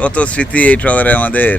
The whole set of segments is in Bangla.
কত স্মৃতি এই ট্রলারে আমাদের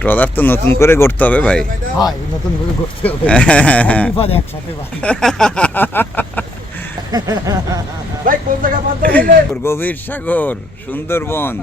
ট্রলার তো নতুন করে গড়তে হবে ভাই নতুন করে করতে হবে এক বিপদ একসাথে ভাই ভাই কোন জায়গা পান্তা খেলে গভীর সাগর সুন্দরবন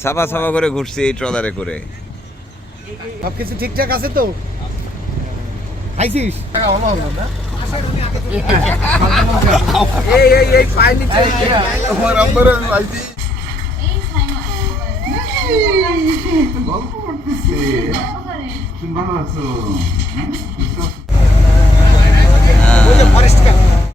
ছাপা ছাপা করে ঘুরছি এই ট্রলারে করে সব কিছু ঠিকঠাক আছে তো খাইছিস এই এই এই পাই নিচে আমার আম্বার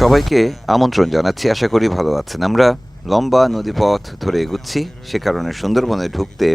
সবাইকে আমন্ত্রণ জানাচ্ছি আশা করি ভালো আছেন। আমরা লম্বা নদীপথ ধরে এগুচ্ছি সে কারণে সুন্দরবনে ঢুকতে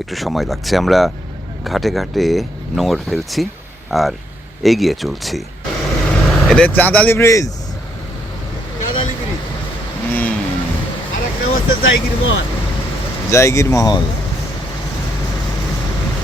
একটু সময় লাগছে। আমরা ঘাটে ঘাটে নোংর ফেলছি আর এগিয়ে চলছি। এটা চাঁদালি ব্রিজ। চাঁদালি ব্রিজ। আর আরেকটা হচ্ছে জায়গির মন জায়গির মহল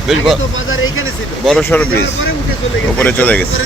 বেশ বড় সড়ো ব্রিজ। উপরে চলে গেছে।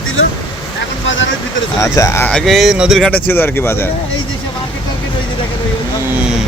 আচ্ছা আগে নদীর ঘাটে ছিল আর কি বাজার গেছে। এই যে সব মার্কেট টার্কেট ওই যে দেখেন ওই হুম।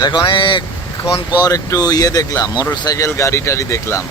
দেখ অনেকক্ষণ পর একটু ইয়ে দেখলাম মোটরসাইকেল গাড়ি টাড়ি দেখলাম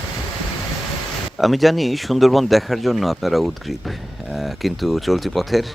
আমি জানি সুন্দরবন দেখার জন্য আপনারা উদ্গ্রীব আহ, কিন্তু চলতি পথের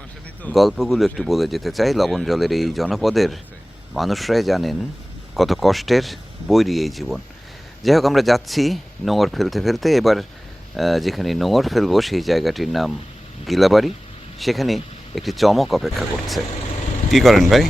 গল্পগুলো একটু বলে যেতে চাই লবণ জলের এই জনপদের মানুষরাই জানেন কত কষ্টের বৈরী এই জীবন। যাই হোক আমরা যাচ্ছি নোঙর ফেলতে ফেলতে। এবার যেখানে নোঙর ফেলব সেই জায়গাটির নাম গিলাবাড়ি। সেখানে একটি চমক অপেক্ষা করছে। কি করেন ভাই?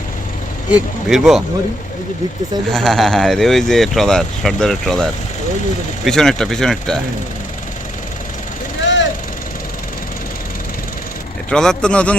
ভিড়বো? ধরি এই যে ভিড়তে চাইলে হ্যাঁ রে ওই যে ট্রলার সর্দারের ট্রলার। পিছনেরটা পিছনেরটা। ট্রলার তো নতুন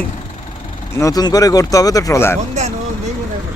নতুন করে করতে হবে তো ট্রলার ফোন দেন, ও নেই মনে হয়।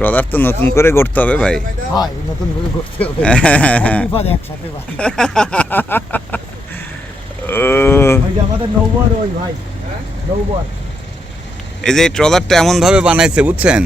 ট্রলার তো নতুন করে গড়তে হবে ভাই। নতুন করে করতে হবে। একসাথে ভাই। ও। আমাদের নৌবর ওই ভাই নৌবর এই যে ট্রলারটা এমন ভাবে বানাইছে বুঝছেন?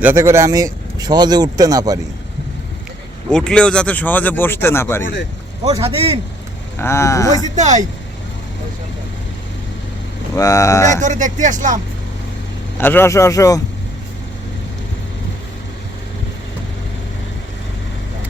যাতে করে আমি সহজে উঠতে না পারি। উঠলেও যাতে সহজে বসতে না পারি। ও স্বাধীন। হ্যাঁ, আসো আসো আসো।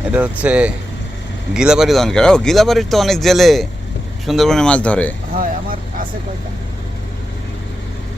এটা হচ্ছে গিলাবাড়ি লঙ্কার ও গিলাবাড়ির তো অনেক জেলে সুন্দরবনে মাছ ধরে। হয় আমার আছে কয়টা?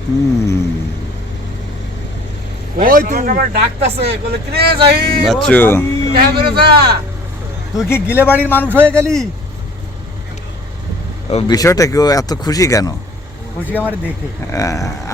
হুম। ওই তুই। ডাকতাছে বলে কিরে যাই বাচ্চু। দেখা করে যা। তুই কি গিলে বাড়ির মানুষ হয়ে গেলি? ও বিষয়টা কেউ এত খুশি কেন? খুশি আমার দেখে।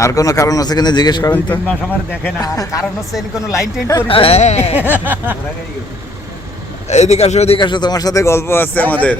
আর কোনো কারণ আছে কিনা জিজ্ঞেস করেন তো। মাস আমার দেখে না কারণ হচ্ছে কোনো লাইন টেন করি এইদিকে আসো এদিকে আসো তোমার সাথে গল্প আছে আমাদের।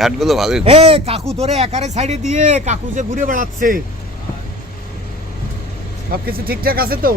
ঘাটগুলো ভালোই এ কাকু ধরে একারে সাইডে দিয়ে কাকু যে ঘুরে বেড়াচ্ছে। সব কিছু ঠিকঠাক আছে তো?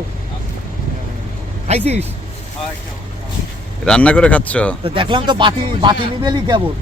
খাইছিস? রান্না করে খাচ্ছ? তো দেখলাম তো বাতি বাতি নিবেলি কেবল।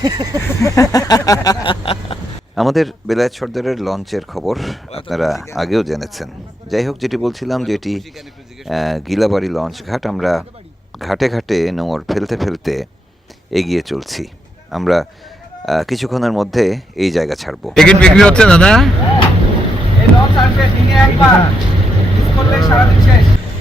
আমাদের বেলায়েত সর্দারের লঞ্চের খবর আপনারা আগেও জেনেছেন। যাই হোক যেটি বলছিলাম যে এটি গিলাবাড়ি লঞ্চ ঘাট। আমরা ঘাটে ঘাটে নোংর ফেলতে ফেলতে এগিয়ে চলছি। আমরা কিছুক্ষণের মধ্যে এই জায়গা ছাড়বো। টিকিট বিক্রি হচ্ছে দাদা?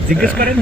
জিজ্ঞেস করেন।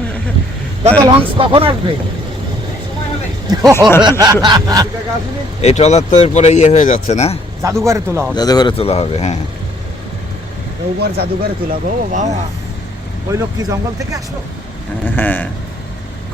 দাদা লঞ্চ কখন আসবে? এই ট্রলার তো এরপরে ইয়ে হয়ে যাচ্ছে না? জাদুঘরে তোলা হবে। জাদুঘরে তোলা হবে হ্যাঁ রোববার জাদুঘরে তোলা হবে। ও বাবা। ওই লোক কি জঙ্গল থেকে আসলো। হ্যাঁ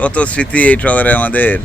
কত স্মৃতি এই ট্রলারে আমাদের।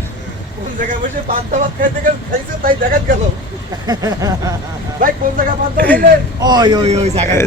কোন জায়গায় বসে পান্তা ভাত খাইতে গেল খাইছে তাই দেখা গেল। ভাই কোন জায়গা পান্তা খাইলে? ওই ওই ওই জায়গায়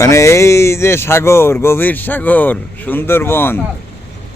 মানে এই যে সাগর গভীর সাগর সুন্দরবন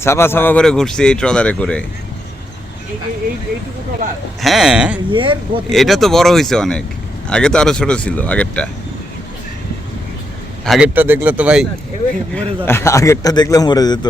ছাপা ছাপা করে ঘুরছি এই ট্রলারে করে। হ্যাঁ এটা তো বড় হয়েছে অনেক। আগে তো আরও ছোট ছিল আগেরটা। আগেরটা দেখলে তো ভাই আগেরটা দেখলে মরে যেত।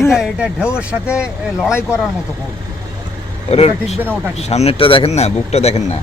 এটা এটা ঢেউয়ের সাথে লড়াই করার মতো ওটা টিকবে না ওটা সামনেরটা দেখেন না বুকটা দেখেন না।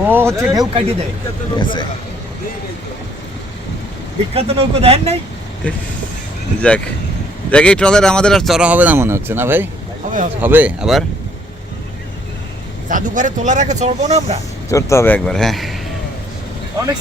ও হচ্ছে ঢেউ কাটিয়ে দেয়। ঠিক আছে। বিখ্যাত নৌকো দেন নাই? যাক। যাক এই ট্রলারে আমাদের আর চড়া হবে না মনে হচ্ছে না ভাই? হবে হবে। হবে আবার? জাদুঘরে তোলার আগে চড়বো না আমরা? চড়তে হবে একবার হ্যাঁ। অনেক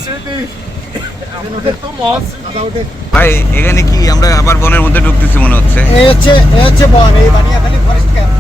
ভাই এখানে কি আমরা আবার বনের মধ্যে ঢুকতেছি মনে হচ্ছে? এই হচ্ছে এই হচ্ছে বন এই বানিয়াখালী ফরেস্ট ক্যাম্প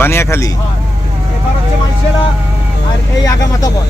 বানিয়াখালী? এবার হচ্ছে আর এই আগামাতা বন।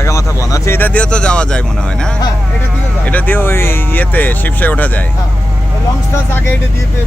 আগামাথা বন। আচ্ছা এটা দিয়েও তো যাওয়া যায় মনে হয় না? হ্যাঁ এটা দিয়ে এটা দিয়ে ওই ইয়েতে শিবসায় ওঠা যায়। হ্যাঁ।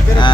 বেরোয়।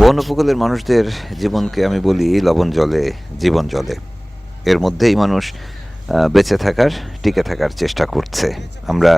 বন উপকূলের মানুষদের জীবনকে আমি বলি লবণ জলে জীবন জলে। এর মধ্যেই মানুষ বেঁচে থাকার টিকে থাকার চেষ্টা করছে। আমরা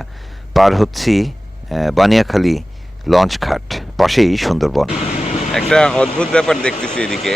পার হচ্ছি বানিয়াখালী লঞ্চ ঘাট পাশেই সুন্দরবন। একটা অদ্ভুত ব্যাপার দেখতেছি এদিকে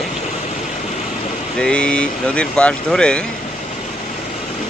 যে এই নদীর পাশ ধরে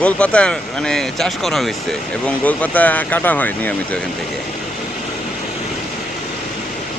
গোলপাতা মানে চাষ করা হয়েছে এবং গোলপাতা কাটা হয় নিয়মিত এখান থেকে।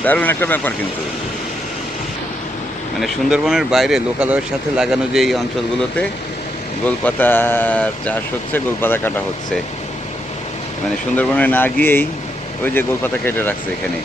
দারুণ একটা ব্যাপার কিন্তু। মানে সুন্দরবনের বাইরে লোকালয়ের সাথে লাগানো যে এই অঞ্চলগুলোতে গোলপাতার চাষ হচ্ছে, গোলপাতা কাটা হচ্ছে। মানে সুন্দরবনে না গিয়েই ওই যে গোলপাতা কেটে রাখছে এখানে।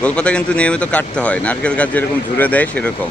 গোলপাতা কিন্তু নিয়মিত কাটতে হয়, নারকেল গাছ যেরকম ঝুড়ে দেয় সেরকম।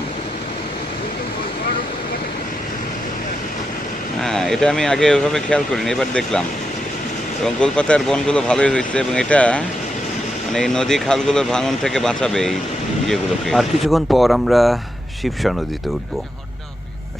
হ্যাঁ এটা আমি আগে ওইভাবে খেয়াল করিনি, এবার দেখলাম। এবং গোলপাতার বনগুলো ভালোই হয়েছে এবং এটা মানে এই নদী খালগুলোর ভাঙন থেকে বাঁচাবে এই ইয়েগুলোকে। আর কিছুক্ষণ পর আমরা শিবসা নদীতে উঠব।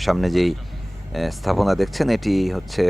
সামনে যেই স্থাপনা দেখছেন এটি হচ্ছে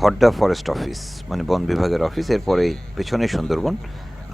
হড্ডা ফরেস্ট অফিস মানে বন বিভাগের অফিস। এরপরেই পেছনে সুন্দরবন।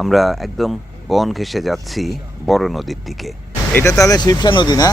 আমরা একদম বন ঘেসে যাচ্ছি বড় নদীর দিকে। এটা তাহলে শিবসা নদী না?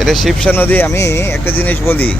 এটা শিবসা নদী আমি একটা জিনিস বলি।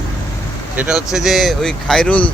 সেটা হচ্ছে যে ওই খায়রুল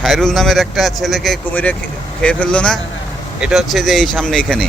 খায়রুল নামের একটা ছেলেকে কুমিরে খেয়ে ফেলল না? এটা হচ্ছে যে এই সামনে এখানে।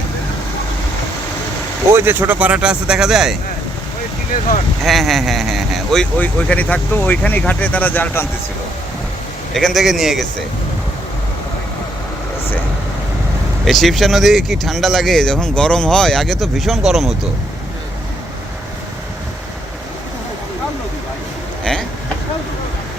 ওই যে ছোট পাড়াটা আছে, দেখা যায়? হ্যাঁ হ্যাঁ হ্যাঁ হ্যাঁ হ্যাঁ। ওই ওই ওইখানে থাকতো ওইখানে ঘাটে তারা জাল টানতেছিল। এখান থেকে নিয়ে গেছে। এই শিবসা নদী কি ঠান্ডা লাগে? যখন গরম হয়, আগে তো ভীষণ গরম হতো হ্যাঁ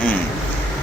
হুম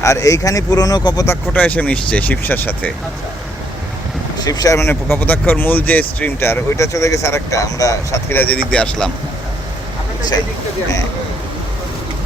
আর এইখানে পুরনো কপোতাক্ষটা এসে মিশছে শিবসার সাথে। শিবসার মানে কপোতাক্ষর মূল যে স্ট্রিমটার ওইটা চলে গেছে আরেকটা আমরা সাতক্ষীরা যেদিক দিয়ে আসলাম। হ্যাঁ।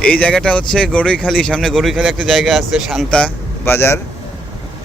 এই জায়গাটা হচ্ছে গড়ইখালি সামনে গড়ইখালি একটা জায়গা আছে শান্তা বাজার।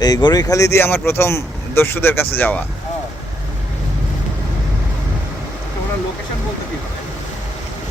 এই গড়ইখালি দিয়ে আমার প্রথম দস্যুদের কাছে যাওয়া।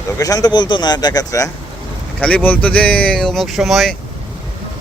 লোকেশন তো বলতো না ডাকাতরা। খালি বলতো যে অমুক সময়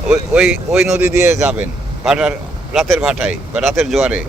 ওই ওই ওই নদী দিয়ে যাবেন, ভাটার, রাতের ভাটায় বা রাতের জোয়ারে।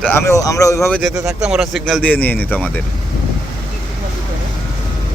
তো আমি আমরা ওইভাবে যেতে থাকতাম, ওরা সিগন্যাল দিয়ে নিয়ে নিত আমাদের।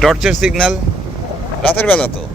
টর্চের সিগন্যাল রাতের বেলা তো।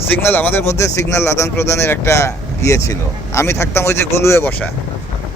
সিগন্যাল আমাদের মধ্যে সিগন্যাল আদান প্রদানের একটা ইয়ে ছিল। আমি থাকতাম ওই যে গলুয়ে বসা।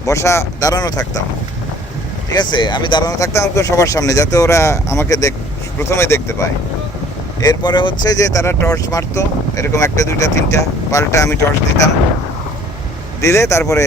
বসা দাঁড়ানো থাকতাম। ঠিক আছে? আমি দাঁড়ানো থাকতাম সবার সামনে, যাতে ওরা আমাকে দেখ, প্রথমেই দেখতে পায়। এরপরে হচ্ছে যে তারা টর্চ মারতো এরকম একটা দুইটা তিনটা পাল্টা আমি টর্চ দিতাম। দিলে তারপরে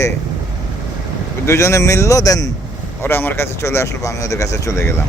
দুজনে মিললো দেন ওরা আমার কাছে চলে আসলো বা আমি ওদের কাছে চলে গেলাম।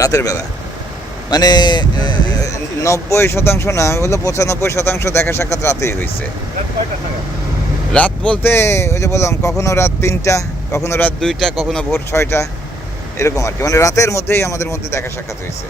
রাতের বেলা। মানে নব্বই শতাংশ না আমি বলল পঁচানব্বই শতাংশ দেখা সাক্ষাৎ রাতেই হয়েছে রাত রাত বলতে ওই যে বললাম কখনো রাত তিনটা কখনো রাত দুইটা কখনো ভোর ছয়টা এরকম আর কি। মানে রাতের মধ্যেই আমাদের মধ্যে দেখা সাক্ষাৎ হয়েছে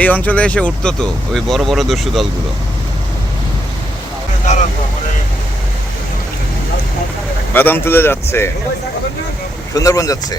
এই অঞ্চলে এসে উঠতো তো, ওই বড় বড় দস্যু দলগুলো। বাদাম তুলে যাচ্ছে। সুন্দরবন যাচ্ছে।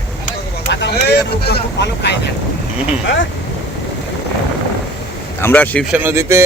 আমরা শিবসা নদীতে,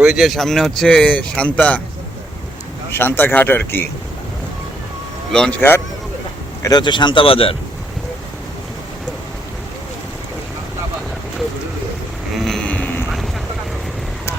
ওই যে সামনে হচ্ছে শান্তা শান্তা ঘাট আর কি। লঞ্চ ঘাট, এটা হচ্ছে শান্তা বাজার।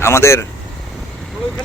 আমাদের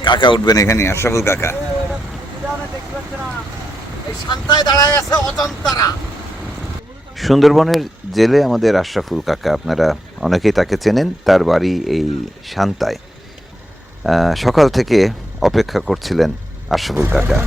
কাকা উঠবেন এখানে আশরাফুল কাকা। সুন্দরবনের জেলে আমাদের আশরাফুল কাকা আপনারা অনেকেই তাকে চেনেন তার বাড়ি এই শান্তায়। সকাল থেকে অপেক্ষা করছিলেন আশরাফুল কাকা।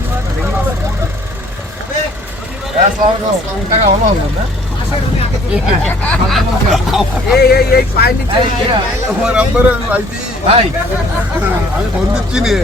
আমি বন্ধু চিনি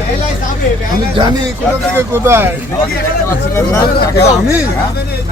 আমি জানি কোথা থেকে কোথায়। আমি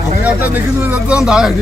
আমি একটা দেখি তুমি যেতাম দাঁড়াই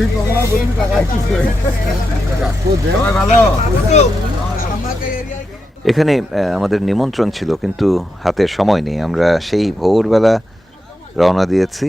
ভালো। এখানে আমাদের নিমন্ত্রণ ছিল কিন্তু হাতে সময় নেই। আমরা সেই ভোরবেলা রওনা দিয়েছি।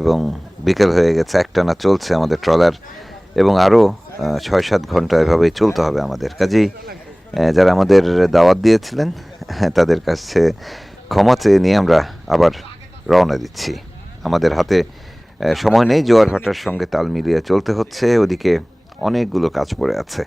এবং বিকেল হয়ে গেছে একটানা চলছে আমাদের ট্রলার এবং আরও ছয় সাত ঘণ্টা এভাবেই চলতে হবে আমাদের। কাজেই যারা আমাদের দাওয়াত দিয়েছিলেন তাদের কাছে ক্ষমা চেয়ে নিয়ে আমরা আবার রওনা দিচ্ছি। আমাদের হাতে সময় নেই জোয়ার ভাটার সঙ্গে তাল মিলিয়ে চলতে হচ্ছে ওদিকে অনেকগুলো কাজ পড়ে আছে।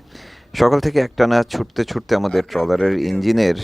সকাল থেকে একটানা ছুটতে ছুটতে আমাদের ট্রলারের ইঞ্জিনের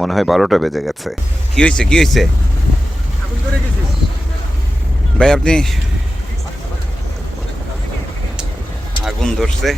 মনে হয় বারোটা বেজে গেছে। কি হয়েছে কি হয়েছে? ভাই আপনি আগুন ধরছে।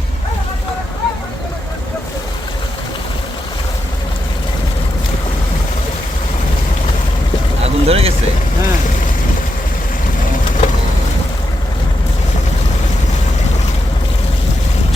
আগুন ধরে গেছে?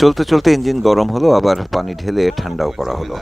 চলতে চলতে ইঞ্জিন গরম হলো আবার পানি ঢেলে ঠান্ডাও করা হলো।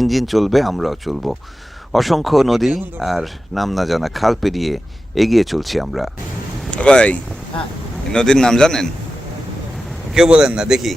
ইঞ্জিন চলবে আমরাও চলবো। অসংখ্য নদী আর নাম না জানা খাল পেরিয়ে এগিয়ে চলছি আমরা। ভাই নদীর নাম জানেন? কেউ বলেন না দেখি।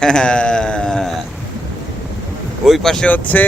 ওই পাশে হচ্ছে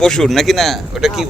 পশুর নাকি না? ওটা কি?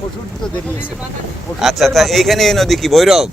আচ্ছা তা এইখানে এই নদী কি ভৈরব?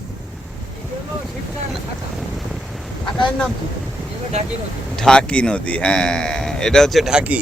ঢাকি নদী হ্যাঁ এটা হচ্ছে ঢাকি।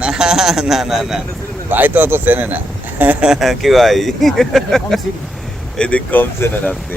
না না না না ভাই তো অত চেনে না। কি ভাই? এদিক কম চেনেন আপনি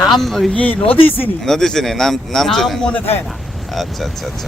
নাম ই নদী চিনি নদী চেনে নাম নাম নাম মনে থাকে না আচ্ছা আচ্ছা আচ্ছা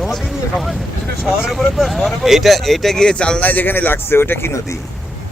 এইটা এইটা গিয়ে চালনায় যেখানে লাগছে ওটা কি নদী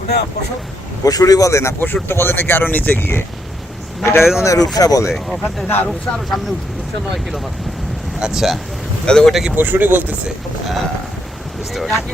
ওটা পশুরি বলে না পশুর তো বলে নাকি আরও নিচে গিয়ে এটা মানে রূপসা বলে না আচ্ছা তাহলে ওটা কি পশুরি বলতেছে আহ, বুঝতে পারছি।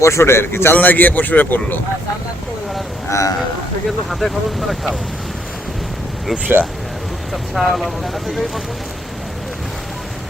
পশুরে আর কি চালনা গিয়ে পশুরে পড়ল। হ্যাঁ। রূপসা।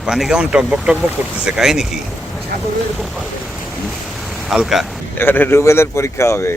পানি কেমন টকবক টকবক করতেছে কাহিনী কি? হালকা। এবারে রুবেলের পরীক্ষা হবে।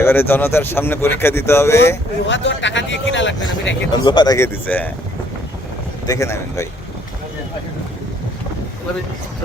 এবারে জনতার সামনে পরীক্ষা দিতে হবে। টাকা দিয়ে কিনা লাগবে না আমি লোহা রেখে দিছে হ্যাঁ। দেখে নেবেন ভাই।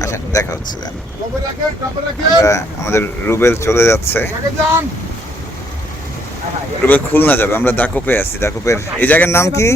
আচ্ছা দেখা হচ্ছে আমরা আমাদের রুবেল চলে যাচ্ছে। রুবেল খুলনা যাবে আমরা দাকোপে আছি দাকোপের এই জায়গার নাম কি?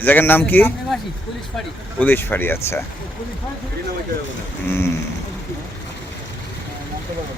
এই জায়গার নাম কি? পুলিশ ফাঁড়ি। আচ্ছা। হুম।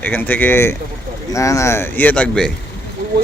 এখান থেকে না না ইয়ে লাগবে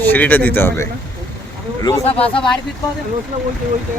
সিঁড়িটা দিতে হবে।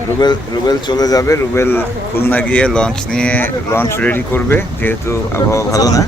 রুবেল রুবেল চলে যাবে। রুবেল খুলনা গিয়ে লঞ্চ নিয়ে লঞ্চ রেডি করবে। যেহেতু আবহাওয়া ভালো না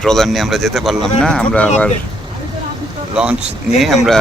ট্রলার নিয়ে আমরা যেতে পারলাম না। আমরা আবার লঞ্চ নিয়ে আমরা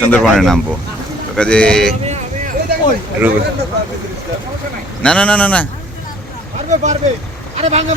সুন্দরবনে নামবো। কাজে রুবেল না না না না না। পারবে পারবে আরে ভাঙে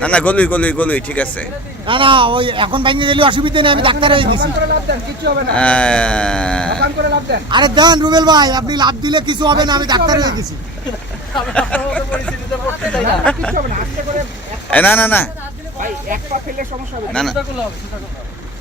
না না গলুই গলুই গলুই ঠিক আছে। না না ওই এখন ভাঙে গেলে অসুবিধা নেই আমি ডাক্তার হয়ে। গেছি কিছু হবে না আহ, করে লাভ দেন আরে দেন রুবেল ভাই আপনি লাভ দিলে কিছু হবে না আমি ডাক্তার হয়ে গেছি না। না না না। ভাই এক পা ফেললে সমস্যা হবে না না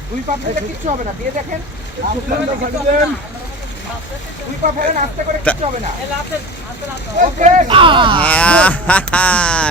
দুই পা ফেললে কিচ্ছু হবে না দিয়ে দেখেন।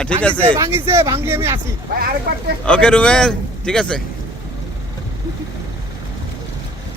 ঠিক আছে। ভাঙিছে ভাঙলি আমি আসি। ভাই আরেকবার টেস্ট ওকে রুবেল ঠিক আছে।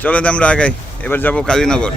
চলেন আমরা আগাই। এবার যাব কালীনগর।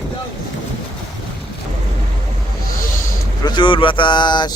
প্রচুর বাতাস।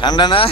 ঠান্ডা না?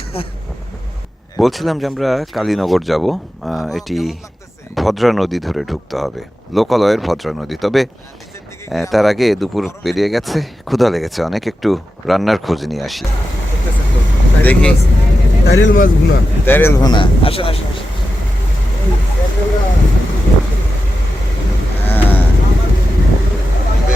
বলছিলাম যে আমরা কালীনগর যাব। আহ, এটি ভদ্রা নদী ধরে ঢুকতে হবে। লোকালয়ের ভদ্রা নদী তবে তার আগে দুপুর পেরিয়ে গেছে ক্ষুধা লেগেছে অনেক। একটু রান্নার খোঁজ নিয়ে আসি। দেখি। নারিয়েল মাছ ভুনা। তেরেল ভোনা। আসেন আসেন আসেন। হ্যাঁ।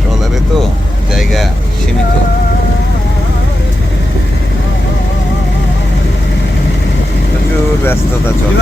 ট্রলারে তো জায়গা সীমিত। ব্যস্ততা চলে।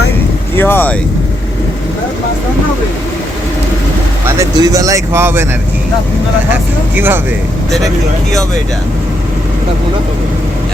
কি হয়? মানে দুই বেলায় খাওয়াবেন আর কি। কীভাবে? এটা কি হবে এটা?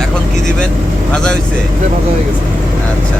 এখন কি দিবেন? ভাজা হইছে? ভালো হয়ে গেছে আচ্ছা।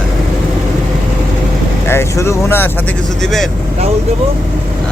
এই শুধু ভুনা সাথে কিছু দিবেন? চাউল দেবো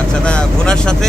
আচ্ছা না ভুনার সাথে?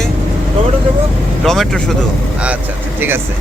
টমেটো দেবো টমেটো শুধু? আচ্ছা আচ্ছা ঠিক আছে।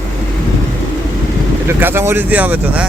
একটু কাঁচামরিচ দিয়ে হবে তো না?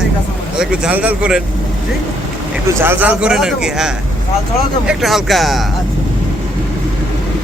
একটু ঝাল ঝাল করেন। একটু ঝাল ঝাল করেন আর কি হ্যাঁ। একটু হালকা।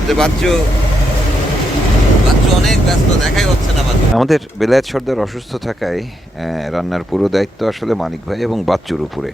যে বাচ্চু বাচ্চু অনেক ব্যস্ত দেখাই হচ্ছে না বাচ্চু। আমাদের বেলায়েত সর্দার অসুস্থ থাকায় রান্নার পুরো দায়িত্ব আসলে মানিক ভাই এবং বাচ্চুর উপরে।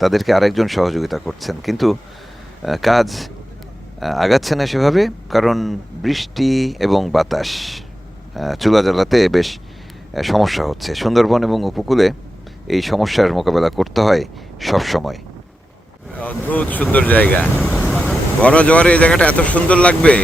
তাদেরকে আরেকজন সহযোগিতা করছেন। কিন্তু কাজ আগাচ্ছে না সেভাবে কারণ বৃষ্টি এবং বাতাস চুলা জ্বালাতে বেশ সমস্যা হচ্ছে। সুন্দরবন এবং উপকূলে এই সমস্যার মোকাবেলা করতে হয় সব সময়। অদ্ভুত সুন্দর জায়গা। বড় জোয়ারে এই জায়গাটা এত সুন্দর লাগবে।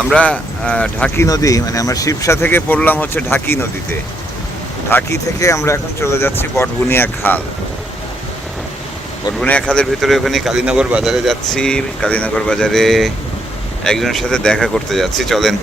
আমরা ঢাকি নদী মানে আমরা শিবসা থেকে পড়লাম হচ্ছে ঢাকি নদীতে। ঢাকি থেকে আমরা এখন চলে যাচ্ছি বটবুনিয়া খাল। বটবুনিয়া খালের ভিতরে ওখানে কালীনগর বাজারে যাচ্ছি। কালীনগর বাজারে একজনের সাথে দেখা করতে যাচ্ছি, চলেন।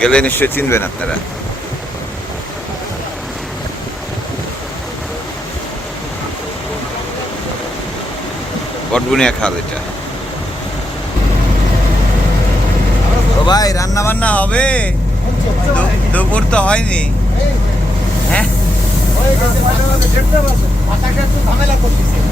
গেলে নিশ্চয়ই চিনবেন আপনারা বটবুনিয়া খাল এটা ও ভাই রান্না বান্না হবে দুপুর তো হয়নি হ্যাঁ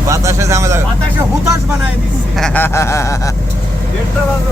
বাতাসে ঝামেলা বাতাসে হুতাশ বানায় দিচ্ছে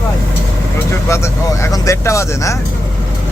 ভাই প্রচুর বাতাস ও এখন দেড়টা বাজে না?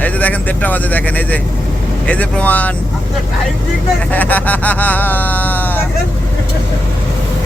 এই যে দেখেন দেড়টা বাজে দেখেন এই যে এই যে প্রমাণ।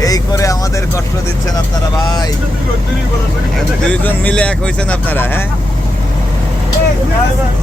এই করে আমাদের কষ্ট দিচ্ছেন আপনারা ভাই। দুইজন মিলে এক হয়েছেন আপনারা হ্যাঁ?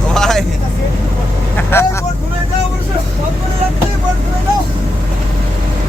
ভাই।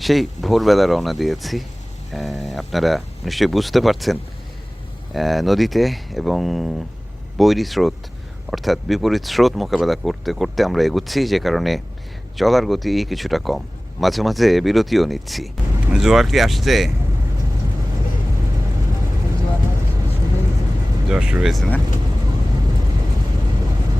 সেই ভোরবেলা রওনা দিয়েছি। আহ, আপনারা নিশ্চয়ই বুঝতে পারছেন নদীতে এবং বৈরী স্রোত অর্থাৎ বিপরীত স্রোত মোকাবেলা করতে করতে আমরা এগুচ্ছি যে কারণে চলার গতি কিছুটা কম। মাঝে মাঝে বিরতিও নিচ্ছি। জোয়ার কি আসছে? জোয়ার শুরু হয়েছে না?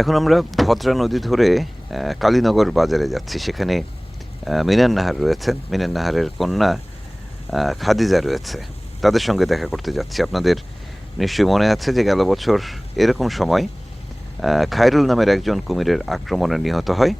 এখন আমরা ভদ্রা নদী ধরে কালীনগর বাজারে যাচ্ছি। সেখানে মিনান নাহার রয়েছেন। মিনান নাহারের কন্যা খাদিজা রয়েছে। তাদের সঙ্গে দেখা করতে যাচ্ছি। আপনাদের নিশ্চয়ই মনে আছে যে গেল বছর এরকম সময় খায়রুল নামের একজন কুমিরের আক্রমণে নিহত হয়।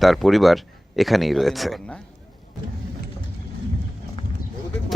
তার পরিবার এখানেই রয়েছে।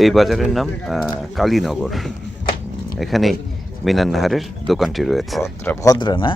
এই বাজারের নাম কালীনগর। এখানেই মিনান নাহারের দোকানটি রয়েছে। ভদ্রা ভদ্রা না?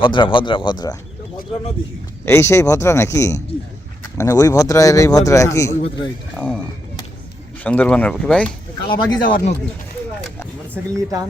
ভদ্রা ভদ্রা। ভদ্রা এই সেই ভদ্রা নাকি? মানে ওই ভদ্রায়ের এই ভদ্রা একই? সুন্দরবনের কি ভাই? কালাবাগি যাওয়ার নদী। মোটরসাইকেল নিয়ে টান।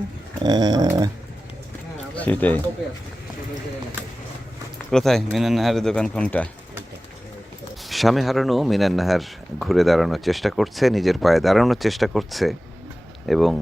সেটাই। কোথায়? মিনান নাহারের দোকান কোনটা? স্বামী হারানো মিনান নাহার ঘুরে দাঁড়ানোর চেষ্টা করছে নিজের পায়ে দাঁড়ানোর চেষ্টা করছে এবং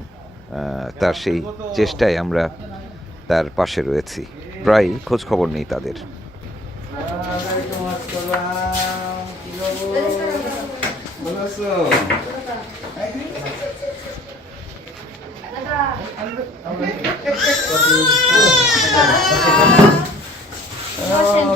তার সেই চেষ্টায় আমরা তার পাশে রয়েছি। প্রায় খোঁজ খবর নেই তাদের।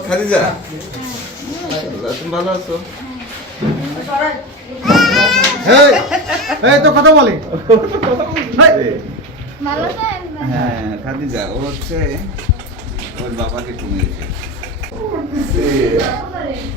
খাদিজা তুমি ভালো আছো? তো কথা বলে। হ্যাঁ খাদিজা ও হচ্ছে ওর বাবাকে একটু মেরেছে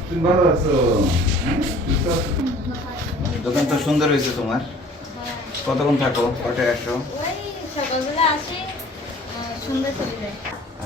তুমি ভালো আছো? হ্যাঁ? আছো? দোকান তো সুন্দর হয়েছে তোমার। কতক্ষণ থাকো? কটায় আসো?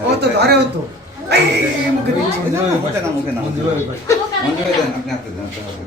ও তো ধরে ও তো মুখে না মুখে না মঞ্জুর দেন আপনি হাতে দেন হাতে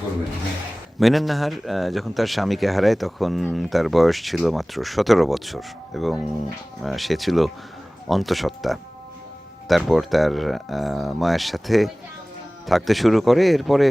করবেন মেনন নাহার যখন তার স্বামীকে হারায় তখন তার বয়স ছিল মাত্র সতেরো বছর এবং সে ছিল অন্তঃসত্ত্বা। তারপর তার মায়ের সাথে থাকতে শুরু করে এরপরে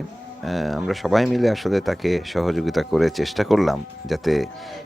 আমরা সবাই মিলে আসলে তাকে সহযোগিতা করে চেষ্টা করলাম যাতে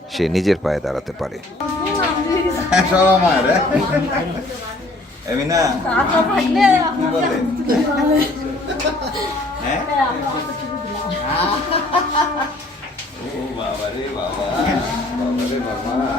সে নিজের পায়ে দাঁড়াতে পারে। বলেন হ্যাঁ? ও বাবা রে বাবা বাবা রে বাবা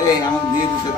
এই আমাকে দিয়ে দিতে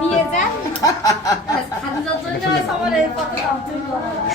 নিয়ে যান।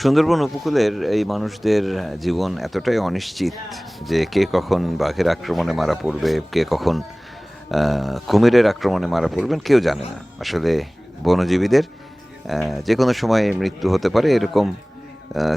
সুন্দরবন উপকূলের এই মানুষদের জীবন এতটাই অনিশ্চিত যে কে কখন বাঘের আক্রমণে মারা পড়বে কে কখন কুমিরের আক্রমণে মারা পড়বেন কেউ জানে না। আসলে বনজীবীদের যে কোনো সময় মৃত্যু হতে পারে এরকম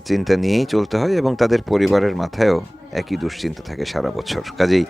চিন্তা নিয়েই চলতে হয় এবং তাদের পরিবারের মাথায়ও একই দুশ্চিন্তা থাকে সারা বছর। কাজেই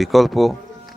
বিকল্প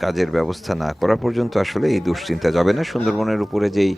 কাজের ব্যবস্থা না করা পর্যন্ত আসলে এই দুশ্চিন্তা যাবে না। সুন্দরবনের উপরে যেই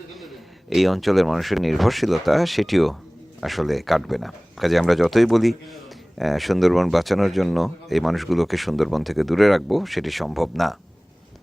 এই অঞ্চলের মানুষের নির্ভরশীলতা সেটিও আসলে কাটবে না। কাজে আমরা যতই বলি সুন্দরবন বাঁচানোর জন্য এই মানুষগুলোকে সুন্দরবন থেকে দূরে রাখব সেটি সম্ভব না।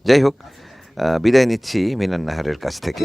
যাই হোক বিদায় নিচ্ছি মিনান নাহারের কাছ থেকে।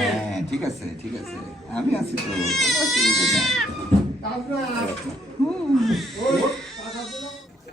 হ্যাঁ ঠিক আছে ঠিক আছে। আমি আছি তো।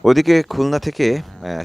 ওদিকে খুলনা থেকে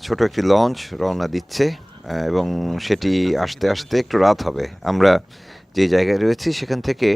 ছোট একটি লঞ্চ রওনা দিচ্ছে এবং সেটি আসতে আসতে একটু রাত হবে। আমরা যে জায়গায় রয়েছি সেখান থেকে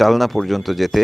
চালনা পর্যন্ত যেতে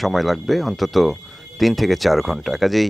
সময় লাগবে, অন্তত তিন থেকে চার ঘণ্টা। কাজেই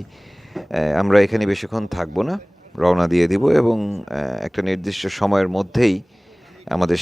আমরা এখানে বেশিক্ষণ থাকব না, রওনা দিয়ে দিব এবং একটা নির্দিষ্ট সময়ের মধ্যেই আমাদের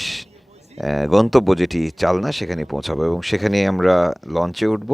গন্তব্য যেটি চালনা, সেখানে পৌঁছাবো এবং সেখানে আমরা লঞ্চে উঠব।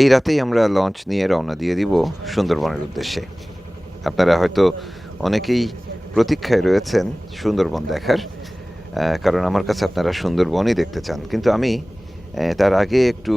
এই রাতেই আমরা লঞ্চ নিয়ে রওনা দিয়ে দিব সুন্দরবনের উদ্দেশ্যে। আপনারা হয়তো অনেকেই প্রতীক্ষায় রয়েছেন সুন্দরবন দেখার কারণ আমার কাছে আপনারা সুন্দরবনই দেখতে চান। কিন্তু আমি তার আগে একটু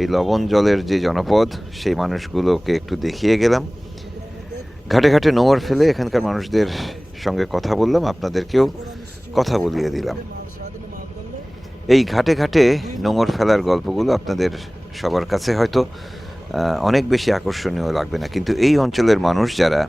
এই লবণ জলের যে জনপদ, সেই মানুষগুলোকে একটু দেখিয়ে গেলাম। ঘাটে ঘাটে নোংর ফেলে এখানকার মানুষদের সঙ্গে কথা বললাম। আপনাদেরকেও কথা বলিয়ে দিলাম। এই ঘাটে ঘাটে নোংর ফেলার গল্পগুলো আপনাদের সবার কাছে হয়তো অনেক বেশি আকর্ষণীয় লাগবে না। কিন্তু এই অঞ্চলের মানুষ যারা,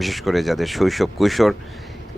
বিশেষ করে যাদের শৈশব কৈশোর,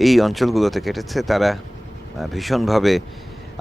এই অঞ্চলগুলোতে কেটেছে তারা ভীষণভাবে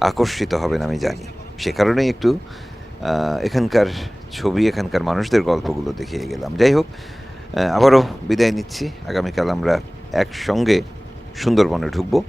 আকর্ষিত হবেন আমি জানি। সে কারণেই একটু এখানকার ছবি, এখানকার মানুষদের গল্পগুলো দেখিয়ে গেলাম। যাই হোক আবারও বিদায় নিচ্ছি। আগামীকাল আমরা একসঙ্গে সুন্দরবনে ঢুকবো।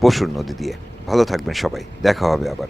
পশুর নদী দিয়ে। ভালো থাকবেন সবাই। দেখা হবে আবার।